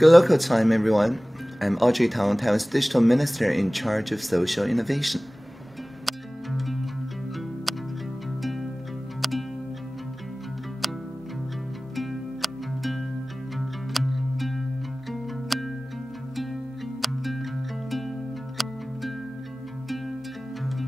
Good local time, everyone. I'm Audrey Tang, Taiwan's digital minister in charge of social innovation.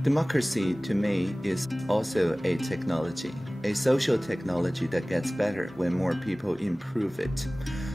Democracy to me is also a technology, a social technology that gets better when more people improve it.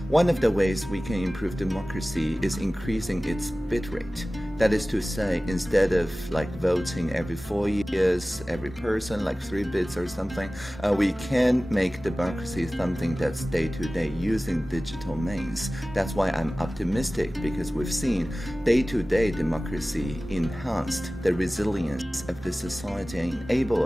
One of the ways we can improve democracy is increasing its bit rate. That is to say, instead of like voting every four years, every person, like three bits or something, uh, we can make democracy something that's day to day using digital means. That's why I'm optimistic because we've seen day to day democracy enhanced the resilience of the society and enable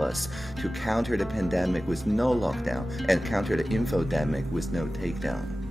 us to counter the pandemic with no lockdown and counter the infodemic with no takedown.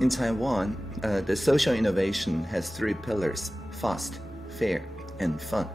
In Taiwan, uh, the social innovation has three pillars fast, fair, and fun.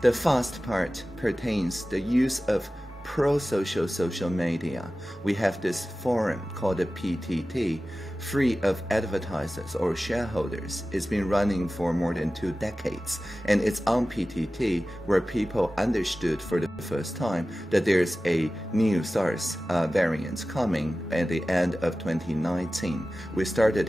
The fast part pertains the use of pro-social social media. We have this forum called the PTT, free of advertisers or shareholders. It's been running for more than two decades, and it's on PTT where people understood for the first time that there's a new SARS uh, variant coming at the end of 2019. We started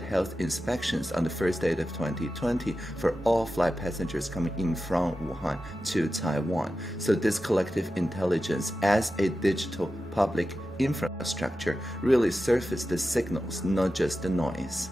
health inspections on the first day of 2020 for all flight passengers coming in from Wuhan to Taiwan. So this collective intelligence as a digital public infrastructure really surface the signals, not just the noise.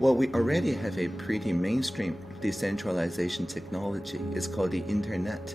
Well, we already have a pretty mainstream decentralization technology. It's called the internet.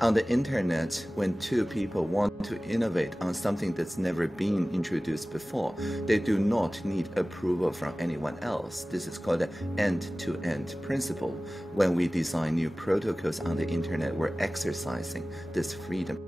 On the internet, when two people want to innovate on something that's never been introduced before, they do not need approval from anyone else. This is called the end to end principle. When we design new protocols on the internet, we're exercising this freedom.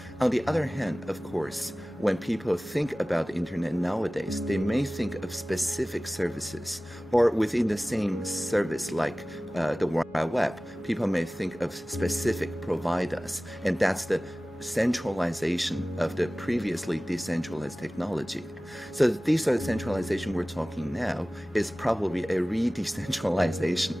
On the other hand, of course, when people think about the internet nowadays, they may think of specific services or within the same service like uh, the World Wide Web, people may think of specific providers, and that's the centralization of the previously decentralized technology. So the decentralization we're talking now is probably a re-decentralization,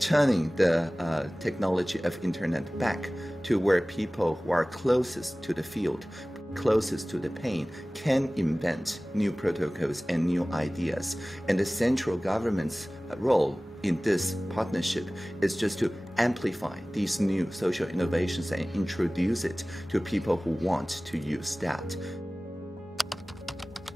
turning the uh, technology of internet back to where people who are closest to the field, closest to the pain, can invent new protocols and new ideas. And the central government's role in this partnership is just to amplify these new social innovations and introduce it to people who want to use that.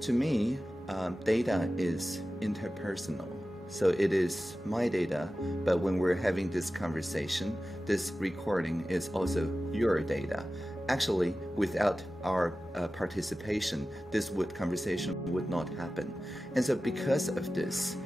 To me, um, data is interpersonal. So it is my data, but when we're having this conversation, this recording is also your data. Actually, without our uh, participation, this would conversation would not happen. And so because of this,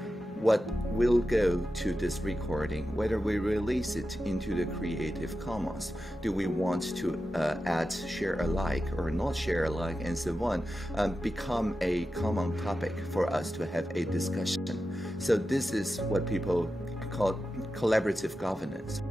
what will go to this recording, whether we release it into the Creative Commons, do we want to uh, add share alike or not share alike, and so on, um, become a common topic for us to have a discussion. So this is what people call collaborative governance.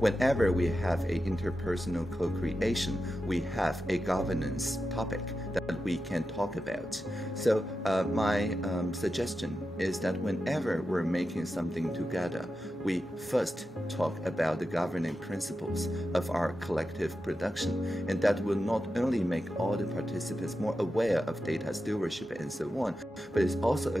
Whenever we have a interpersonal co-creation, we have a governance topic that we can talk about. So uh, my um, suggestion is that whenever we're making something together, we first talk about the governing principles of our collective production, and that will not only make all the participants more aware of data stewardship and so on, but it's also a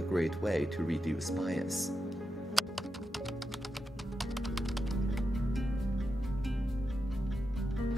great way to reduce bias.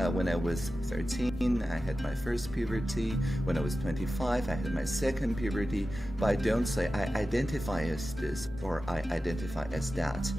Uh, when I was 13, I had my first puberty. When I was 25, I had my second puberty. But I don't say I identify as this or I identify as that.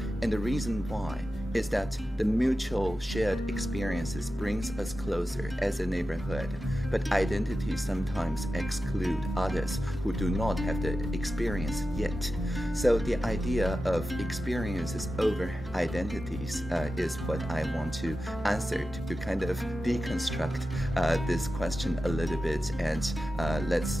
And the reason why is that the mutual shared experiences brings us closer as a neighborhood, but identities sometimes exclude others who do not have the experience yet. So the idea of experiences over identities uh, is what I want to answer to kind of deconstruct uh, this question a little bit and uh, let's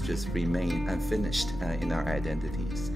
just remain unfinished uh, in our identities.